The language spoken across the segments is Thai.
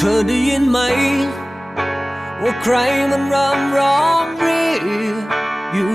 ธอได้ยินไหม ว่าใครมันรำร้องเรียกอยู่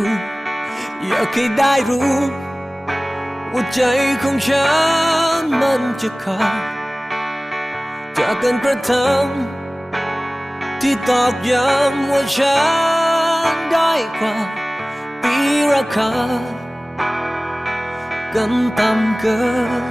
อยากให้ได้รู้ ว่าใจของฉันมันจะขาดจากการกระทำที่ตอกย้ำว่าฉันได้กว่าปีราคากันต่ำเกิน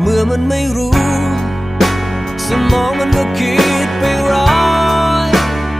เมื่อมันไม่รู้ มองมันก็คิดไปร้อย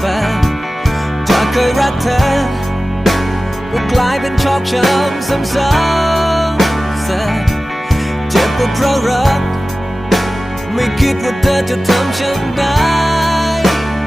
แบบจาเคยรักเธอก็กลายเป็นชอกช้ำซ้ำๆแสบเจ็บก็เพราะรัก ไม่คิดว่าเธอจะทำฉันได้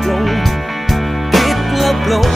ลงคิดลบลง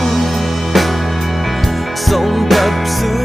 ส่งกับสู่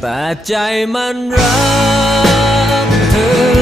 แต่ใจมันรักเธอ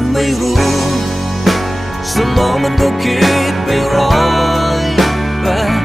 มันไม่รู้สมองมันก็คิดไปร้อยแบบ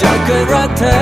จากเคยรักเธอ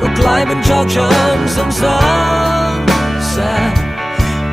ก็กลายเป็นชอกช้ำซ้ำๆแสบ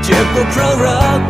เจ็บก็เพราะรัก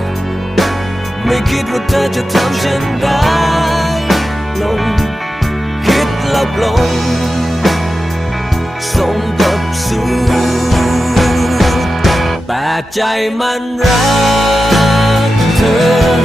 ไม่คิดว่าเธอจะทำฉันได้ลงคิดลบลงส่งกลับสู่แต่ใจมันรัก เธอ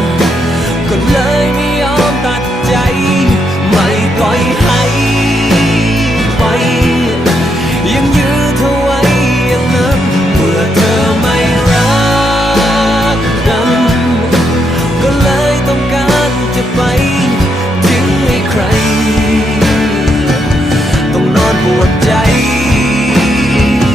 ก็เลยมี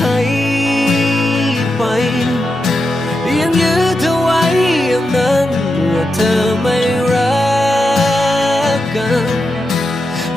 ให้ไป ยังยื้อเธอไว้อย่างนั้นเมื่อเธอไม่รักกัน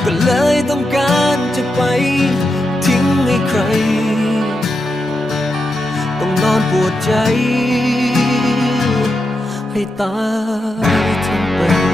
ก็เลยต้องการจะไป ทิ้งให้ใคร ต้องนอนปวดใจ ให้ตายทั้ง